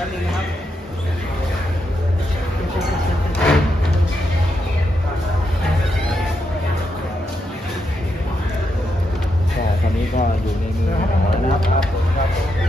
ป๊บนึงนะครับก็ตอนนี้ก็อยู่ในมือหมอนะครับ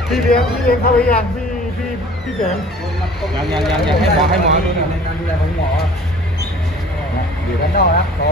พี่เลี้ยงพี่เลี้ยงเข้าไปยังพี่พี่พี่แสงยังยังยังยังให้หมอให้หมอดูหน่อยในการดูแลของหมอนะอยู่ด้านนอกนะครับเขา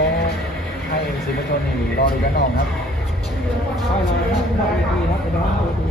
ให้สื่อมวลชนนี่รอดูด้านนอกครับเข้ามาครับเข้าไปดีครับไปน้องดู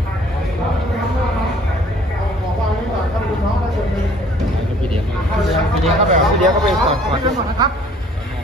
บอกว่าไม่ต่างกับลูกน้องนะส่วนหนึ่ง พี่เดียว พี่เดียวก็ไปพี่เดียวก็ไปสอดก่อนพี่กันนะครับ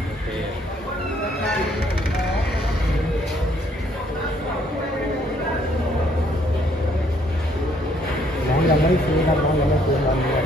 โอเคน้องยังไม่ซื้อครับน้องยังไม่ฟื้นนอนอยู่เลย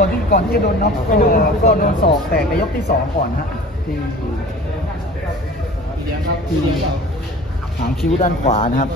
ก่อนที่ก่อนที่จะโดนน็อกก็ก็โดนศอกแตกในยกที่สองก่อนฮะที่พี่เลี้ยงครับที่หางคิ้วด้านขวานะครับ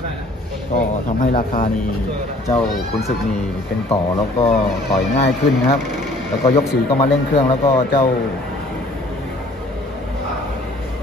ก็ทำให้ราคานี่เจ้าขุนศึกนี่เป็นต่อแล้วก็ต่อยง่ายขึ้นนะครับ แล้วก็ยกสีก็มาเร่งเครื่องแล้วก็เจ้า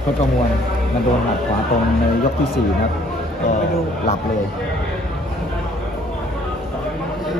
เพชรประมวลมาโดนหมัดขวาตรงในยกที่สี่นะครับก็หลับเลย โ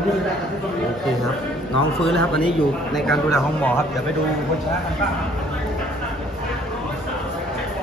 อเคครับ น้องฟื้นแล้วครับอันนี้อยู่ในการดูแลของหมอครับ เดี๋ยวไปดูคนช้ากันบ้าง